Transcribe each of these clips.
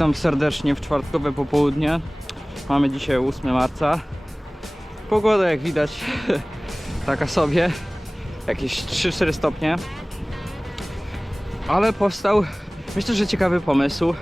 Witam serdecznie w czwartkowe popołudnie. Mamy dzisiaj 8 marca. Pogoda jak widać taka sobie. Jakieś 3-4 stopnie. Ale powstał myślę, że ciekawy pomysł.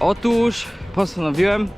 Otóż postanowiłem,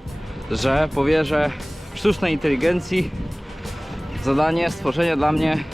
że powierzę sztucznej inteligencji zadanie stworzenia dla mnie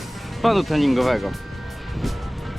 planu treningowego.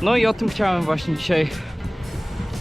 No i o tym chciałem właśnie dzisiaj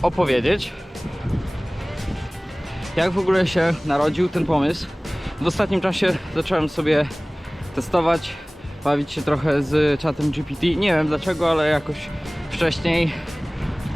opowiedzieć. Jak w ogóle się narodził ten pomysł? W ostatnim czasie zacząłem sobie testować, bawić się trochę z czatem GPT. Nie wiem dlaczego, ale jakoś wcześniej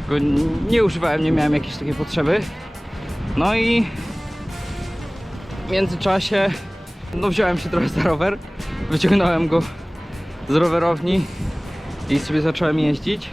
go nie używałem, nie miałem jakiejś takiej potrzeby. No i w międzyczasie no wziąłem się trochę za rower, wyciągnąłem go z rowerowni i sobie zacząłem jeździć.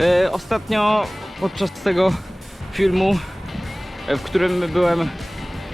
E, Ostatnio podczas tego filmu, w którym byłem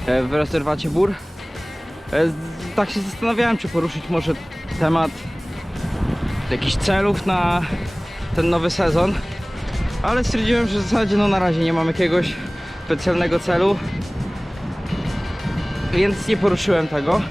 e, w rezerwacie Bór, e, tak się zastanawiałem, czy poruszyć może temat jakichś celów na ten nowy sezon, ale stwierdziłem, że w zasadzie no na razie nie mam jakiegoś specjalnego celu, więc nie poruszyłem tego,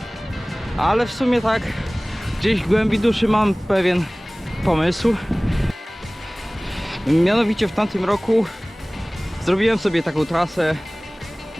ale w sumie tak gdzieś w głębi duszy mam pewien pomysł. Mianowicie w tamtym roku zrobiłem sobie taką trasę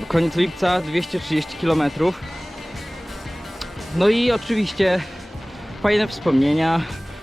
koniec lipca 230 km. No i oczywiście fajne wspomnienia,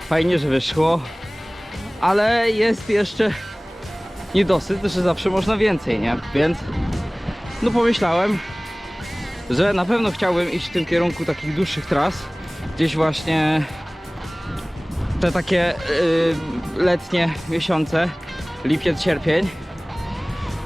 fajnie, że wyszło, ale jest jeszcze niedosyt, że zawsze można więcej, nie? Więc no pomyślałem, że na pewno chciałbym iść w tym kierunku takich dłuższych tras, gdzieś właśnie te takie y, letnie miesiące, lipiec, sierpień.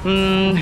Mm.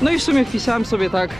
No i w sumie wpisałem sobie tak,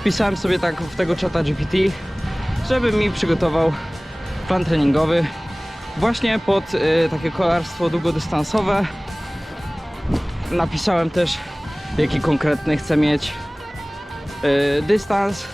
wpisałem sobie tak w tego czata GPT, żeby mi przygotował plan treningowy właśnie pod y, takie kolarstwo długodystansowe. Napisałem też jaki konkretny chcę mieć y, dystans,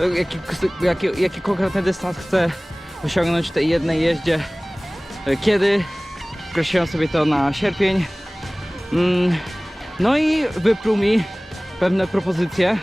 y, jaki, jaki, jaki konkretny dystans chcę osiągnąć w tej jednej jeździe. E, Kiedy? Określiłem sobie to na sierpień. Mm, No i wypluł mi pewne propozycje.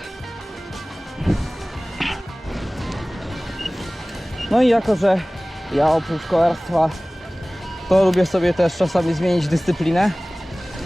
No i jako, że ja oprócz kolarstwa to lubię sobie też czasami zmienić dyscyplinę,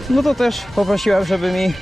no to też poprosiłem, żeby mi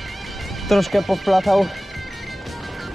troszkę powplatał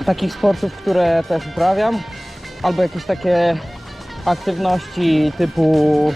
takich sportów, które też uprawiam, albo jakieś takie aktywności typu,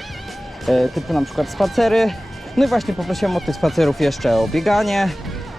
e, typu na przykład spacery. No i właśnie poprosiłem od tych spacerów jeszcze o bieganie,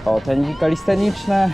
o treningi kalisteniczne.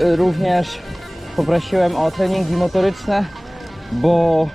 E, Również poprosiłem o treningi motoryczne, bo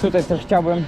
tutaj też chciałbym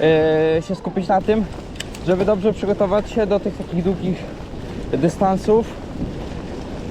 e, się skupić na tym, żeby dobrze przygotować się do tych takich długich dystansów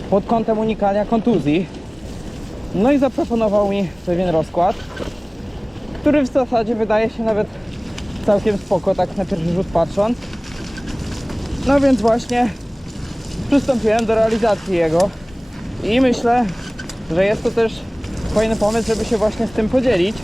pod kątem unikania kontuzji. No i zaproponował mi pewien rozkład, który w zasadzie wydaje się nawet całkiem spoko, tak na pierwszy rzut patrząc. No więc właśnie przystąpiłem do realizacji jego i myślę, że jest to też fajny pomysł, żeby się właśnie z tym podzielić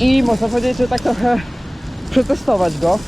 i można powiedzieć, że tak trochę przetestować go.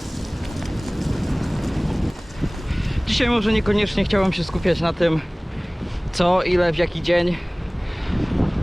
Dzisiaj może niekoniecznie chciałem się skupiać na tym, co, ile, w jaki dzień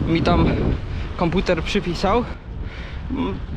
mi tam komputer przypisał.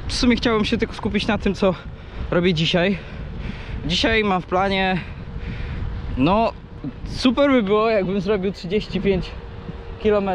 W sumie chciałem się tylko skupić na tym, co robię dzisiaj. Dzisiaj mam w planie, no super by było, jakbym zrobił 35 km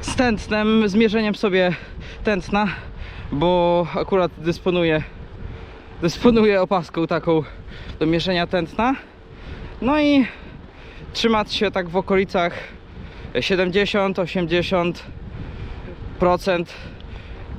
z tętnem, zmierzeniem sobie tętna, bo akurat dysponuję dysponuję opaską taką do mierzenia tętna. No i trzymać się tak w okolicach 70-80%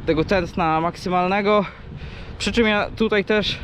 tego tętna maksymalnego. Przy czym ja tutaj też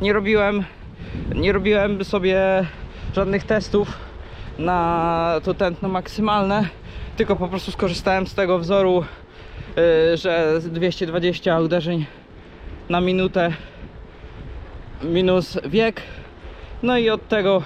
nie robiłem nie robiłem sobie żadnych testów na to tętno maksymalne, tylko po prostu skorzystałem z tego wzoru, yy, że 220 uderzeń na minutę minus wiek. No i od tego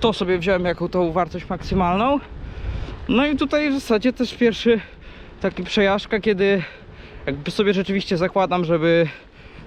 to sobie wziąłem jako tą wartość maksymalną. No i tutaj w zasadzie też pierwszy taki przejażdżka, kiedy jakby sobie rzeczywiście zakładam, żeby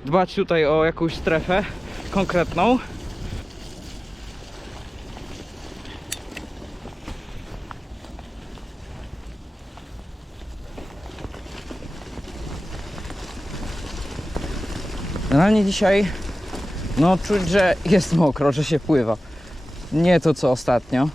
dbać tutaj o jakąś strefę, konkretną. Generalnie dzisiaj no czuć, że jest mokro, że się pływa. Nie to co ostatnio.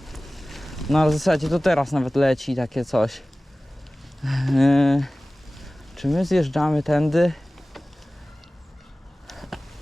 No ale w zasadzie to teraz nawet leci takie coś. Yy, czy my zjeżdżamy tędy?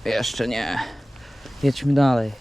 Jeszcze nie. Jedźmy dalej.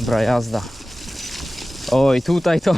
Dobra jazda. Oj, tutaj to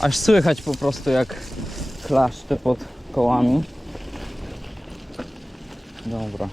aż słychać po prostu jak klaszcze pod kołami. Dobra.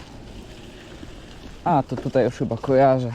A, to tutaj już chyba kojarzę.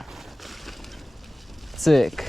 Cyk.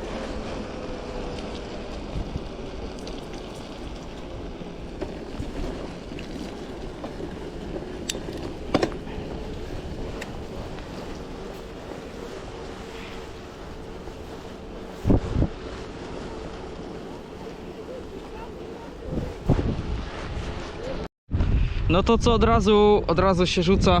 No to co od razu, od razu się rzuca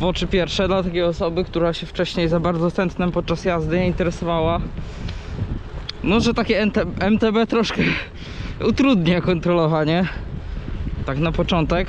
w oczy pierwsze dla takiej osoby, która się wcześniej za bardzo tętnem podczas jazdy nie interesowała. No, że takie MTB troszkę utrudnia kontrolowanie. Tak na początek.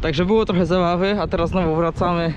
Także było trochę zabawy, a teraz znowu wracamy.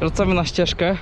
Wracamy na ścieżkę.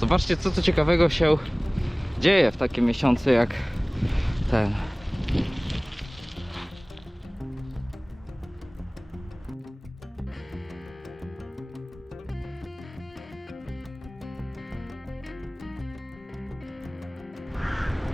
Zobaczcie, co tu ciekawego się dzieje w takim miesiącu jak ten.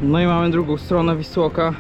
No i mamy drugą stronę Wisłoka.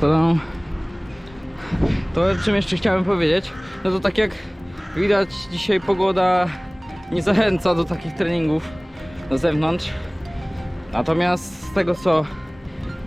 To, to czym jeszcze chciałem powiedzieć, no to tak jak widać dzisiaj pogoda nie zachęca do takich treningów na zewnątrz. Natomiast z tego co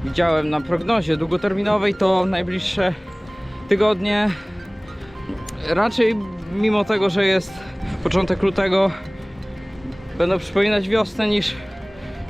widziałem na prognozie długoterminowej to najbliższe tygodnie raczej mimo tego, że jest początek lutego będą przypominać wiosnę niż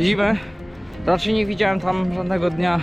zimę. Raczej nie widziałem tam żadnego dnia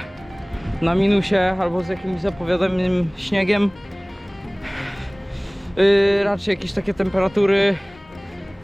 na minusie albo z jakimś zapowiadanym śniegiem. Yy, raczej jakieś takie temperatury,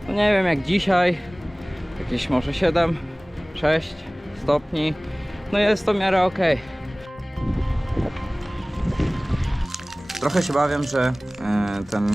no nie wiem jak dzisiaj, jakieś może 7, 6 stopni. No jest to w miarę ok. Trochę się bawię, że e, ten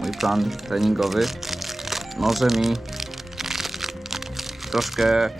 mój plan treningowy może mi troszkę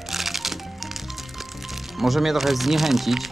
może mnie trochę zniechęcić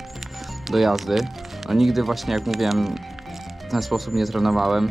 do jazdy. No nigdy właśnie, jak mówiłem, w ten sposób nie trenowałem.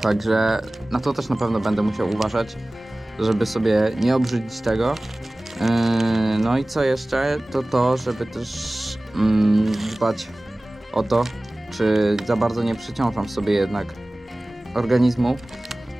Także na to też na pewno będę musiał uważać, żeby sobie nie obrzydzić tego. Yy, No i co jeszcze, to to, żeby też mm, dbać o to, czy za bardzo nie przyciążam sobie jednak organizmu.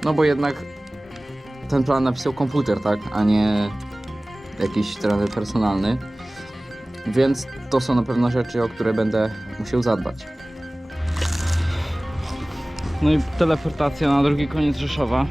No bo jednak ten plan napisał komputer, tak, a nie jakiś trener personalny. Więc to są na pewno rzeczy, o które będę musiał zadbać. No i teleportacja na drugi koniec Rzeszowa.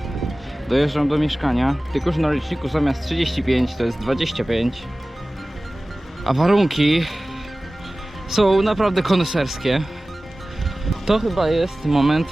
Dojeżdżam do mieszkania, tylko że na liczniku zamiast 35 to jest 25. A warunki są naprawdę koneserskie. To chyba jest moment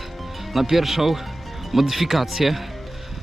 na pierwszą modyfikację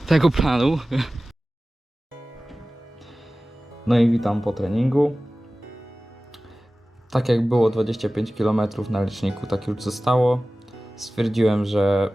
tego planu. No i witam po treningu. Tak jak było 25 km na liczniku, tak już zostało. Stwierdziłem, że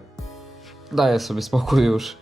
daję sobie spokój już.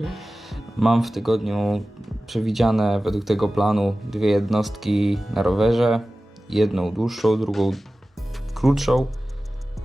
Mam w tygodniu przewidziane według tego planu dwie jednostki na rowerze. Jedną dłuższą, drugą krótszą.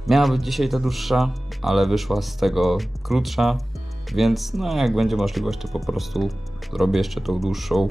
Miała być dzisiaj ta dłuższa, ale wyszła z tego krótsza. Więc no jak będzie możliwość, to po prostu zrobię jeszcze tą dłuższą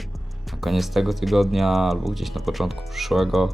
na koniec tego tygodnia albo gdzieś na początku przyszłego.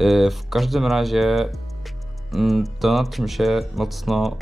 Yy, W każdym razie mm, to nad czym się mocno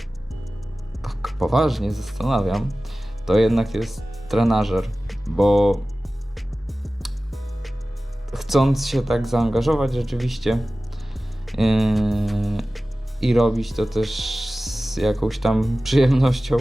tak poważnie zastanawiam, to jednak jest trenażer, bo chcąc się tak zaangażować rzeczywiście yy, i robić to też z jakąś tam przyjemnością,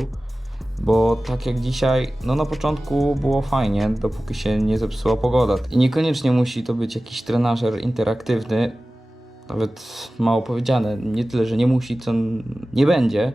bo tak jak dzisiaj, no na początku było fajnie, dopóki się nie zepsuła pogoda. I niekoniecznie musi to być jakiś trenażer interaktywny, nawet mało powiedziane, nie tyle, że nie musi, to nie będzie,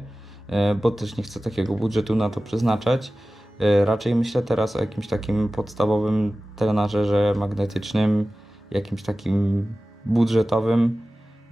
e, bo też nie chcę takiego budżetu na to przeznaczać. E, Raczej myślę teraz o jakimś takim podstawowym trenażerze magnetycznym, jakimś takim budżetowym,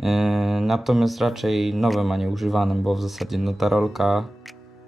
e, natomiast raczej nowym, a nie używanym, bo w zasadzie no ta rolka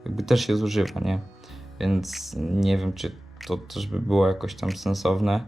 jakby też się zużywa, nie? Więc nie wiem, czy to też by było jakoś tam sensowne.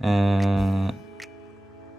E,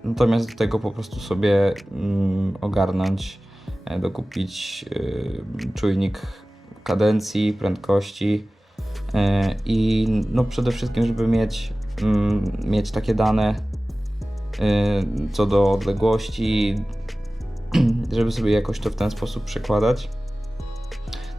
Natomiast do tego po prostu sobie mm, ogarnąć, e, dokupić y, czujnik kadencji, prędkości e, i no przede wszystkim, żeby mieć, mm, mieć takie dane co do odległości, żeby sobie jakoś to w ten sposób przekładać.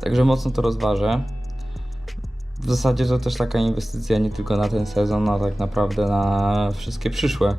Także mocno to rozważę. W zasadzie to też taka inwestycja nie tylko na ten sezon, a tak naprawdę na wszystkie przyszłe.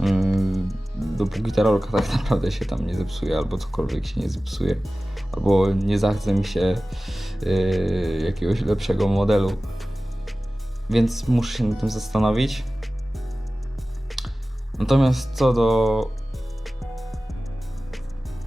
Mm, dopóki ta rolka tak naprawdę się tam nie zepsuje, albo cokolwiek się nie zepsuje, albo nie zachce mi się yy, jakiegoś lepszego modelu. Więc muszę się nad tym zastanowić. Natomiast co do.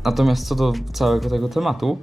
Natomiast co do całego tego tematu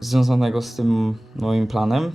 związanego z tym moim planem,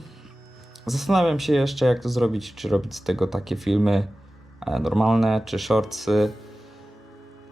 zastanawiam się jeszcze, jak to zrobić. Czy robić z tego takie filmy e, normalne, czy shortsy.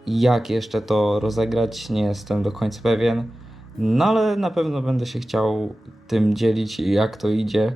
Jak jeszcze to rozegrać, nie jestem do końca pewien. No ale na pewno będę się chciał tym dzielić i jak to idzie.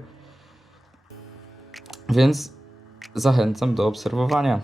Więc zachęcam do obserwowania.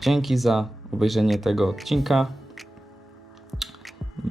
Dzięki za obejrzenie tego odcinka.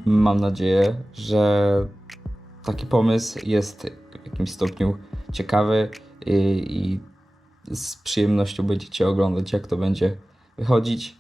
Mam nadzieję, że taki pomysł jest w jakimś stopniu ciekawy i, i z przyjemnością będziecie oglądać, jak to będzie wychodzić.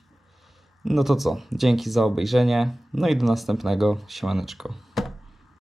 No to co? Dzięki za obejrzenie. No i do następnego. Siemaneczko.